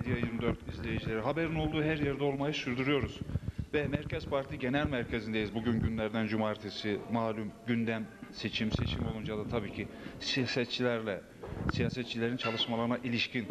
Medya 24 izleyicileri. Haberin olduğu her yerde olmayı sürdürüyoruz. Ve Merkez Parti Genel Merkezi'ndeyiz. Bugün günlerden cumartesi malum gündem seçim. Seçim olunca da tabii ki siyasetçilerle, siyasetçilerin çalışmalarına ilişkin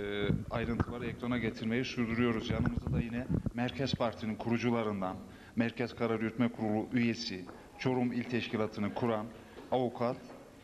e, ayrıntıları ekrana getirmeyi sürdürüyoruz. Yanımızda da yine Merkez Parti'nin kurucularından, Merkez Karar Yürütme Kurulu üyesi, Çorum İl Teşkilatı'nı kuran avukat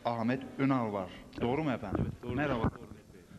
Ahmet Ünal var. Doğru mu efendim? Evet, doğru. Merhaba.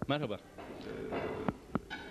Merhaba.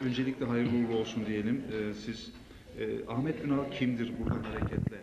Öncelikle hayırlı uğurlu olsun diyelim. Ee, siz e, Ahmet Ünal kimdir buradan hareketle?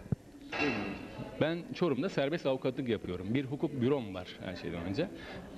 Ben Çorum'da serbest avukatlık yapıyorum. Bir hukuk bürom var her şeyden önce.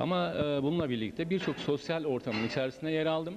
Ama e, bununla birlikte birçok sosyal ortamın içerisinde yer aldım.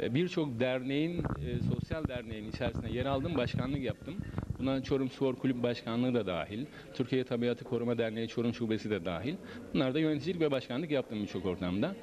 E, birçok derneğin, e, sosyal derneğin içerisinde yer aldım, başkanlık yaptım. Buna Çorum Spor Kulüp Başkanlığı da dahil, Türkiye Tabiatı Koruma Derneği Çorum Şubesi de dahil. Bunlar da yöneticilik ve başkanlık yaptım birçok ortamda.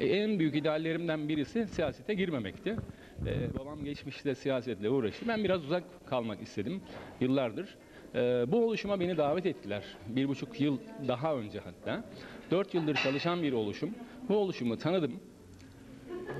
E, en büyük ideallerimden birisi siyasete girmemekti. E, babam geçmişte siyasetle uğraştı. Ben biraz uzak kalmak istedim yıllardır. Ee, bu oluşuma beni davet ettiler. Bir buçuk yıl daha önce hatta. Dört yıldır çalışan bir oluşum. Bu oluşumu tanıdım.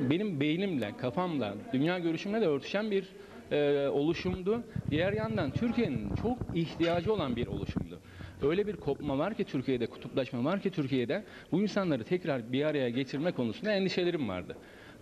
Benim beynimle, kafamla, dünya görüşümle de örtüşen bir e, oluşumdu. Diğer yandan Türkiye'nin çok ihtiyacı olan bir oluşumdu. Öyle bir kopma var ki Türkiye'de, kutuplaşma var ki Türkiye'de bu insanları tekrar bir araya getirme konusunda endişelerim vardı.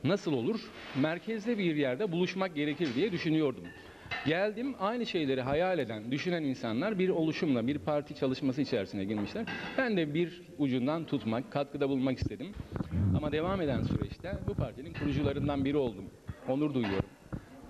Nasıl olur? Merkezde bir yerde buluşmak gerekir diye düşünüyordum. Geldim aynı şeyleri hayal eden, düşünen insanlar bir oluşumla, bir parti çalışması içerisine girmişler. Ben de bir ucundan tutmak, katkıda bulunmak istedim. Ama devam eden süreçte bu partinin kurucularından biri oldum. Onur duyuyorum.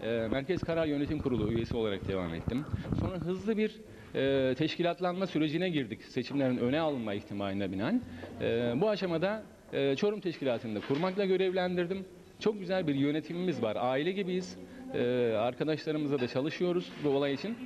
Ee, Merkez Karar Yönetim Kurulu üyesi olarak devam ettim. Sonra hızlı bir e, teşkilatlanma sürecine girdik. Seçimlerin öne alınma ihtimaline binaen. E, bu aşamada e, Çorum Teşkilatı'nı da kurmakla görevlendirdim. Çok güzel bir yönetimimiz var. Aile gibiyiz. Ee, arkadaşlarımızla da çalışıyoruz bu olay için.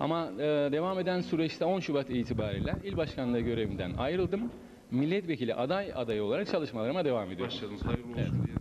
Ama e, devam eden süreçte 10 Şubat itibariyle il başkanlığı görevinden ayrıldım. Milletvekili aday adayı olarak çalışmalarıma devam ediyorum. Başladınız. Hayırlı olsun Evet. diye.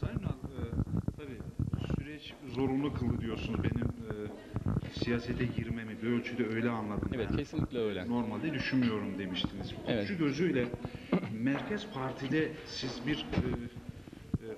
Sayın e, tabii süreç zorunlu kıldı diyorsunuz. Benim e, siyasete girmemi bir ölçüde öyle anladım. Evet yani. kesinlikle öyle. Normalde düşünmüyorum demiştiniz. Hukukçu Evet. gözüyle Merkez Parti'de siz bir e,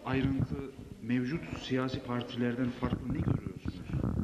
ayrıntı mevcut siyasi partilerden farklı ne görüyorsunuz?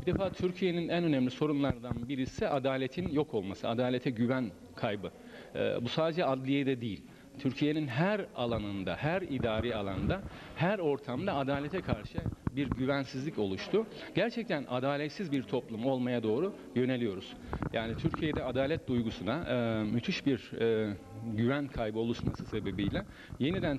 Bir defa Türkiye'nin en önemli sorunlardan birisi adaletin yok olması, adalete güven kaybı. Ee, bu sadece adliyede değil. Türkiye'nin her alanında, her idari alanda, her ortamda adalete karşı bir güvensizlik oluştu. Gerçekten adaletsiz bir toplum olmaya doğru yöneliyoruz. Yani Türkiye'de adalet duygusuna e, müthiş bir e, güven kaybı oluşması sebebiyle yeniden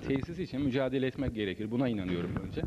tesis için mücadele etmek gerekir. Buna inanıyorum önce. E,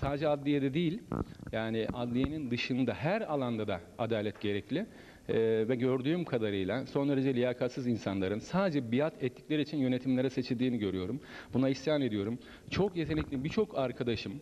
sadece adliyede değil, yani adliyenin dışında her alanda da adalet gerekli. Ee, ve gördüğüm kadarıyla son derece liyakatsiz insanların sadece biat ettikleri için yönetimlere seçildiğini görüyorum. Buna isyan ediyorum. Çok yetenekli birçok arkadaşım,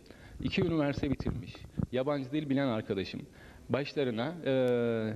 iki üniversite bitirmiş, yabancı dil bilen arkadaşım, başlarına e,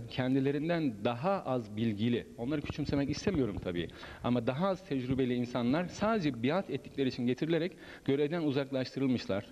kendilerinden daha az bilgili, onları küçümsemek istemiyorum tabii ama daha az tecrübeli insanlar sadece biat ettikleri için getirilerek görevden uzaklaştırılmışlar.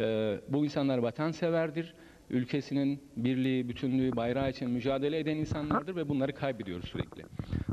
E, bu insanlar vatanseverdir ülkesinin birliği, bütünlüğü, bayrağı için mücadele eden insanlardır ve bunları kaybediyoruz sürekli.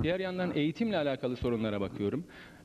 Diğer yandan eğitimle alakalı sorunlara bakıyorum.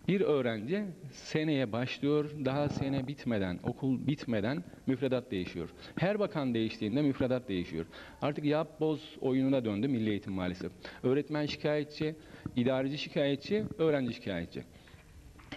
Bir öğrenci seneye başlıyor, daha sene bitmeden, okul bitmeden müfredat değişiyor. Her bakan değiştiğinde müfredat değişiyor. Artık yap boz oyununa döndü milli eğitim maalesef. Öğretmen şikayetçi, idareci şikayetçi, öğrenci şikayetçi.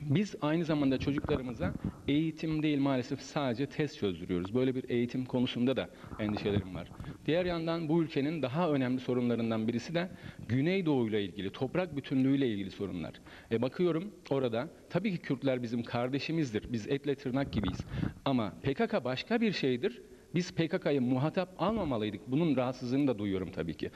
Biz aynı zamanda çocuklarımıza eğitim değil maalesef sadece test çözdürüyoruz. Böyle bir eğitim konusunda da endişelerim var. Diğer yandan bu ülkenin daha önemli sorunlarından birisi de Güneydoğu ile ilgili, toprak bütünlüğüyle ilgili sorunlar. E bakıyorum orada tabii ki Kürtler bizim kardeşimizdir. Biz etle tırnak gibiyiz. Ama PKK başka bir şeydir. Biz PKK'yı muhatap almamalıydık. Bunun rahatsızlığını da duyuyorum tabii ki.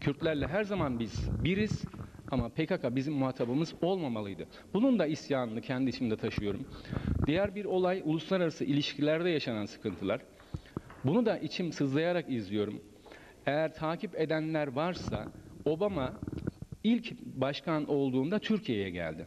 Kürtlerle her zaman biz biriz ama PKK bizim muhatabımız olmamalıydı. Bunun da isyanını kendi içimde taşıyorum. Diğer bir olay uluslararası ilişkilerde yaşanan sıkıntılar. Bunu da içim sızlayarak izliyorum. Eğer takip edenler varsa Obama ilk başkan olduğunda Türkiye'ye geldi.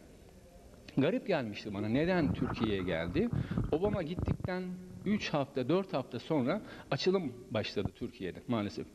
Garip gelmişti bana. Neden Türkiye'ye geldi? Obama gittikten 3 hafta, 4 hafta sonra açılım başladı Türkiye'de maalesef.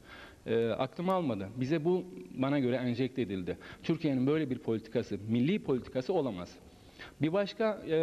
E, aklım almadı. Bize bu bana göre enjekte edildi. Türkiye'nin böyle bir politikası, milli politikası olamaz. Bir başka e,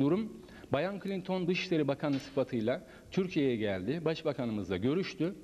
durum, Bayan Clinton Dışişleri Bakanı sıfatıyla Türkiye'ye geldi. Başbakanımızla görüştü.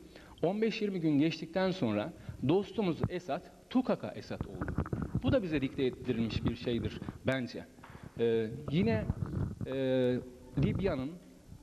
15-20 gün geçtikten sonra dostumuz Esad, Tukaka Esad oldu. Bu da bize dikte ettirilmiş bir şeydir bence. Ee, yine e, Libya'nın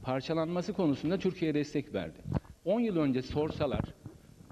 parçalanması konusunda Türkiye'ye destek verdi. 10 yıl önce sorsalar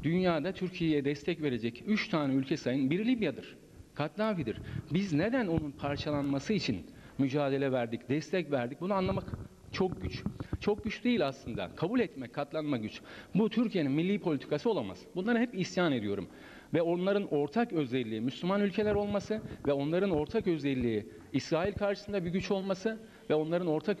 dünyada Türkiye'ye destek verecek 3 tane ülke sayın biri Libya'dır. Kaddafi'dir. Biz neden onun parçalanması için mücadele verdik, destek verdik bunu anlamak çok güç. Çok güç değil aslında. Kabul etmek, katlanma güç. Bu Türkiye'nin milli politikası olamaz. Bunlara hep isyan ediyorum. Ve onların ortak özelliği Müslüman ülkeler olması ve onların ortak özelliği İsrail karşısında bir güç olması ve onların ortak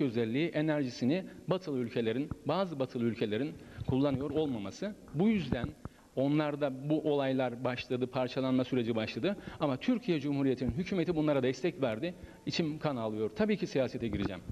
özelliği enerjisini batılı ülkelerin, bazı batılı ülkelerin kullanıyor olmaması. Bu yüzden onlarda bu olaylar başladı, parçalanma süreci başladı. Ama Türkiye Cumhuriyeti'nin hükümeti bunlara destek verdi. İçim kan ağlıyor. Tabii ki siyasete gireceğim.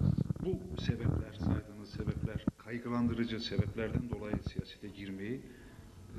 Bu sebepler, saydığınız sebepler, kaygılandırıcı sebeplerden dolayı siyasete girmeyi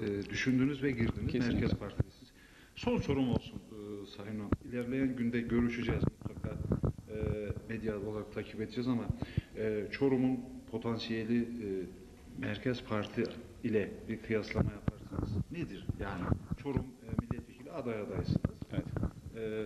e, düşündünüz ve girdiniz Kesinlikle. Merkez Partisi'niz. Son sorum olsun e, Sayın Hanım. İlerleyen günde görüşeceğiz mutlaka. E, medya olarak takip edeceğiz ama e, Çorum'un potansiyeli e, Merkez Parti ile bir kıyaslama nedir? Yani Çorum e, milletvekili aday adaysınız. Evet. E,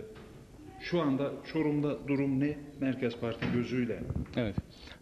şu anda Çorum'da durum ne? Merkez Parti gözüyle Evet.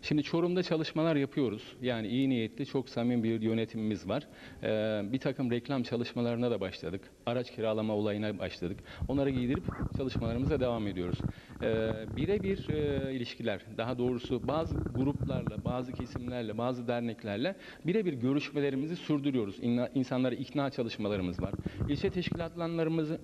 Şimdi Çorum'da çalışmalar yapıyoruz. Yani iyi niyetli, çok samimi bir yönetimimiz var. Ee, bir takım reklam çalışmalarına da başladık. Araç kiralama olayına başladık. Onları giydirip çalışmalarımıza devam ediyoruz. Ee, birebir e, ilişkiler, daha doğrusu bazı gruplarla, bazı kesimlerle, bazı derneklerle birebir görüşmelerimizi sürdürüyoruz. İnna- İnsanları ikna çalışmalarımız var. İlçe teşkilatlarımızı,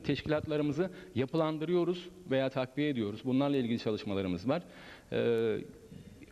teşkilatlarımızı yapılandırıyoruz veya takviye ediyoruz. Bunlarla ilgili çalışmalarımız var. Ee,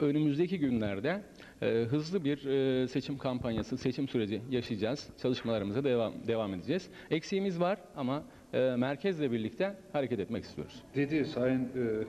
önümüzdeki günlerde e, hızlı bir e, seçim kampanyası, seçim süreci yaşayacağız. Çalışmalarımıza devam devam edeceğiz. Eksiğimiz var ama e, merkezle birlikte hareket etmek istiyoruz. Dedi Sayın e,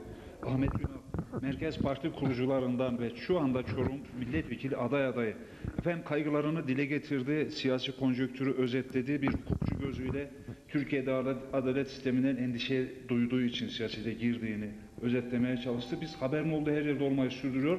Ahmet Ünal, Merkez Parti kurucularından ve şu anda Çorum Milletvekili aday adayı. Efendim kaygılarını dile getirdi, siyasi konjonktürü özetledi, bir hukukçu gözüyle Türkiye'de adalet sisteminden endişe duyduğu için siyasete girdiğini özetlemeye çalıştı. Biz haberin olduğu her yerde olmayı sürdürüyor.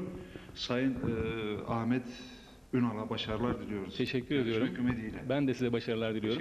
Sayın e, Ahmet Ünal'a başarılar diliyoruz. Teşekkür ediyorum. ümidiyle. Ben de size başarılar diliyorum.